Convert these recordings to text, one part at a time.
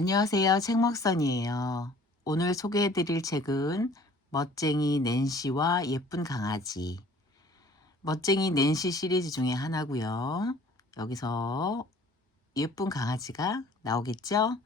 안녕하세요. 책먹선이에요. 오늘 소개해드릴 책은 멋쟁이 낸시와 예쁜 강아지. 멋쟁이 낸시 시리즈 중에 하나고요. 여기서 예쁜 강아지가 나오겠죠?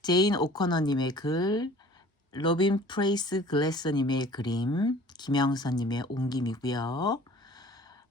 제인 오커너님의 글, 로빈 프레이스 글래서님의 그림, 김영선님의 옮김이고요.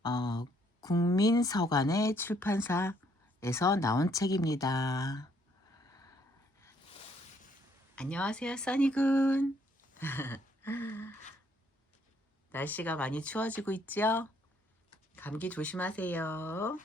어, 국민서관의 출판사에서 나온 책입니다. 안녕하세요, 써니군. 날씨가 많이 추워지고 있죠? 감기 조심하세요.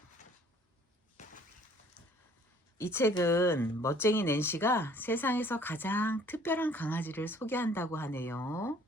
이 책은 멋쟁이 낸시가 세상에서 가장 특별한 강아지를 소개한다고 하네요.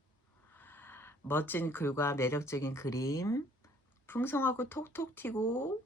멋진 글과 매력적인 그림, 풍성하고 톡톡 튀고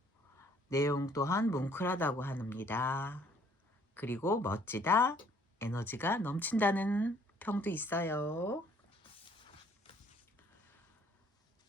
내용 또한 뭉클하다고 합니다. 그리고 멋지다, 에너지가 넘친다는 평도 있어요.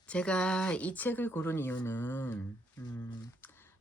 제가 이 책을 고른 이유는 음,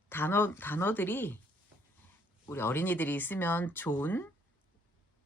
단어 단어들이 우리 어린이들이 쓰면 좋은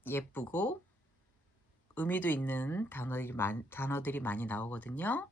예쁘고 의미도 있는 단어들이 많, 단어들이 많이 나오거든요.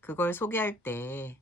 그걸 소개할 때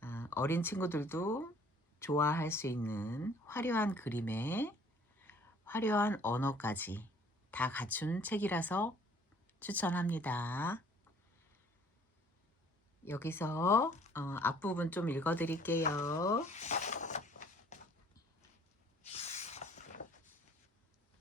아, 어린 친구들도 좋아할 수 있는 화려한 그림에 화려한 언어까지 다 갖춘 책이라서 추천합니다. 여기서 어, 앞부분 좀 읽어드릴게요.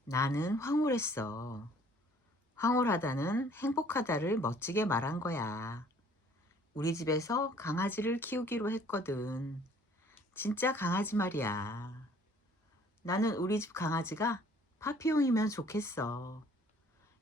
나는 황홀했어. 황홀하다는 행복하다를 멋지게 말한 거야. 우리 집에서 강아지를 키우기로 했거든. 진짜 강아지 말이야. 나는 우리 집 강아지가 파피용이면 좋겠어.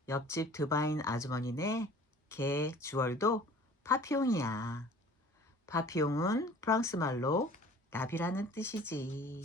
옆집 드바인 아주머니네 개 주얼도 파피용이야. 파피용은 프랑스 말로 나비라는 뜻이지.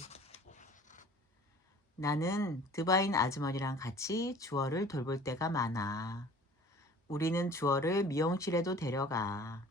나는 드바인 아주머니랑 같이 주얼을 돌볼 때가 많아. 우리는 주얼을 미용실에도 데려가.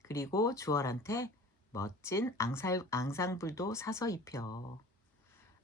그리고 주얼한테 멋진 앙살, 앙상블도 사서 입혀.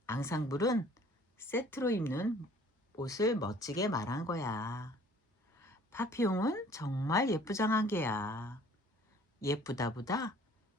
앙상블은 세트로 입는 옷을 멋지게 말한 거야. 파피용은 정말 예쁘장한 개야. 예쁘다보다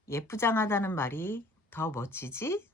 예쁘장하다는 말이 더 멋지지?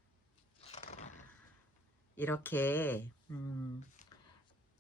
이렇게 음,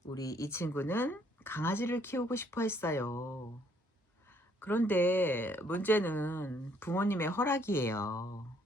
우리 이 친구는 강아지를 키우고 싶어 했어요. 그런데 문제는 부모님의 허락이에요.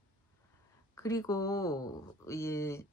그리고 이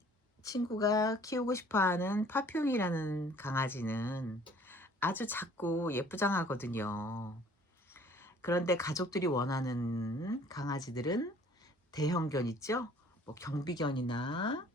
친구가 키우고 싶어하는 파피용이라는 강아지는 아주 작고 예쁘장하거든요. 그런데 가족들이 원하는 강아지들은 대형견 있죠? 뭐 경비견이나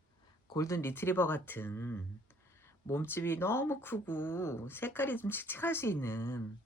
골든 리트리버 같은 몸집이 너무 크고 색깔이 좀 칙칙할 수 있는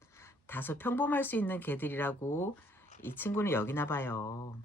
다소 평범할 수 있는 개들이라고 이 친구는 여기나 봐요.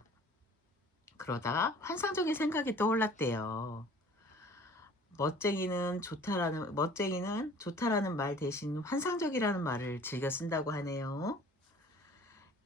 그러다가 환상적인 생각이 떠올랐대요. 멋쟁이는 좋다라는 멋쟁이는 좋다라는 말 대신 환상적이라는 말을 즐겨 쓴다고 하네요.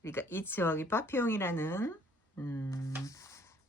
그러니까 이 지역이 파피용이라는 음,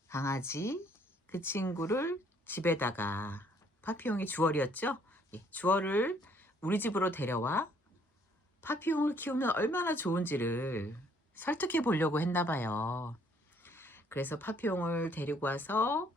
강아지 그 친구를 집에다가 파피용이 주얼이었죠. 예, 주얼을 우리 집으로 데려와 파피용을 키우면 얼마나 좋은지를 설득해 보려고 했나 봐요. 그래서 파피용을 데리고 와서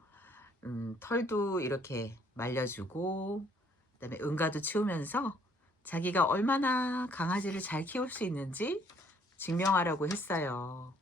음, 털도 이렇게 말려주고 그다음에 응가도 치우면서 자기가 얼마나 강아지를 잘 키울 수 있는지 증명하려고 했어요.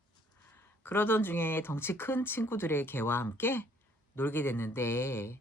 그러던 중에 덩치 큰 친구들의 개와 함께 놀게 됐는데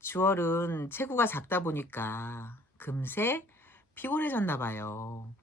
주얼은 체구가 작다 보니까 금세 피곤해졌나 봐요.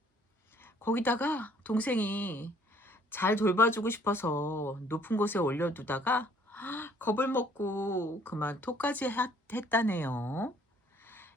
거기다가 동생이 잘 돌봐주고 싶어서 높은 곳에 올려두다가 겁을 먹고 그만 토까지 했다네요.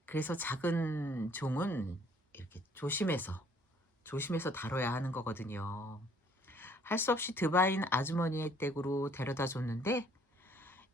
그래서 작은 종은 이렇게 조심해서 조심해서 다뤄야 하는 거거든요. 할 수 없이 드바인 아주머니의 댁으로 데려다 줬는데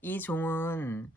이 종은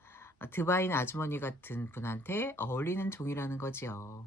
드바인 아주머니 같은 분한테 어울리는 종이라는 거지요.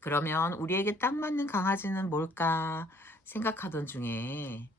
그러면 우리에게 딱 맞는 강아지는 뭘까 생각하던 중에 어,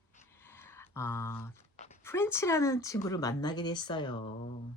프렌치라는 친구를 만나게 됐어요.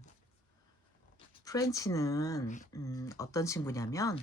프렌치는 음, 어떤 친구냐면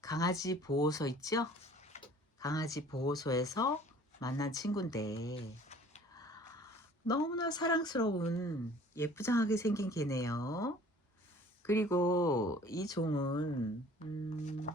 강아지 보호소 있죠? 강아지 보호소에서 만난 친구인데 너무나 사랑스러운 예쁘장하게 생긴 개네요. 그리고 이 종은 음,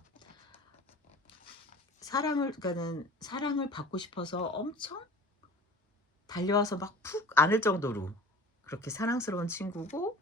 사랑을 그러니까는 사랑을 받고 싶어서 엄청 달려와서 막 푹 안을 정도로 그렇게 사랑스러운 친구고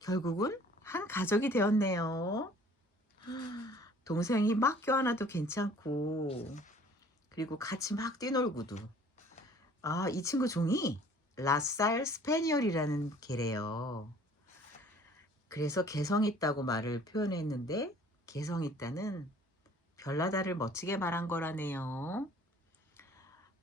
결국은 한 가족이 되었네요. 동생이 막 껴안아도 괜찮고 그리고 같이 막 뛰놀고도 아 이 친구 종이 라쌀 스페니얼이라는 개래요. 그래서 개성 있다고 말을 표현했는데 개성 있다는 별나다를 멋지게 말한 거라네요.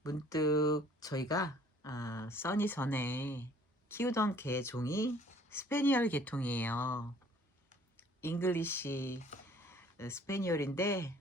문득 저희가 아, 써니 전에 키우던 개 종이 스페니얼 계통이에요. 잉글리시 어, 스페니얼인데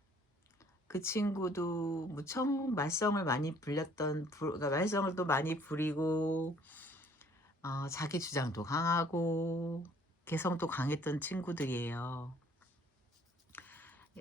그 친구도 무척 말썽을 많이 불렸던 부- 그러니까 말썽을 또 많이 부리고 어, 자기 주장도 강하고 개성도 강했던 친구들이에요.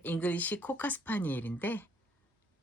잉글리시 코카스파니엘인데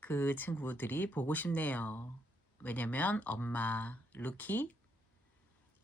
그 친구들이 보고 싶네요. 왜냐면 엄마 루키,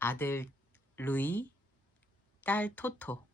아들 루이, 딸 토토.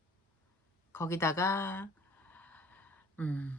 거기다가 음,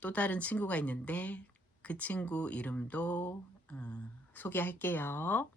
또 다른 친구가 있는데 그 친구 이름도 음, 소개할게요.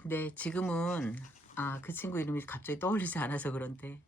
근데 지금은 아, 그 친구 이름이 갑자기 떠올리지 않아서 그런데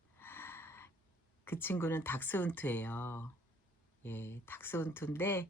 그 친구는 닥스훈트예요. 예, 닥스훈트인데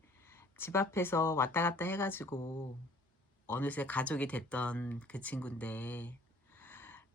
집 앞에서 왔다 갔다 해가지고 어느새 가족이 됐던 그 친구인데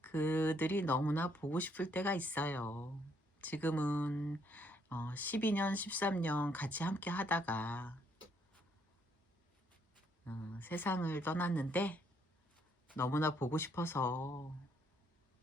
그들이 너무나 보고 싶을 때가 있어요. 지금은 어, 12년, 13년 같이 함께 하다가 어, 세상을 떠났는데 너무나 보고 싶어서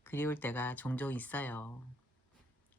그리울 때가 종종 있어요.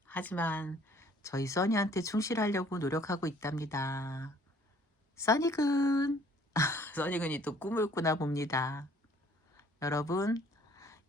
하지만 저희 써니한테 충실하려고 노력하고 있답니다. 써니군! 써니군이 또 꿈을 꾸나 봅니다. 여러분,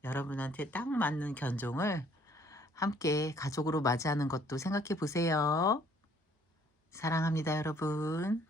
여러분한테 딱 맞는 견종을 함께 가족으로 맞이하는 것도 생각해 보세요. 사랑합니다, 여러분.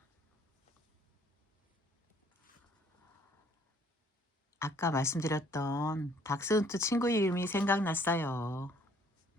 아까 말씀드렸던 닥스훈트 친구 이름이 생각났어요.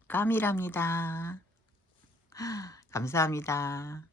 까미랍니다. 감사합니다.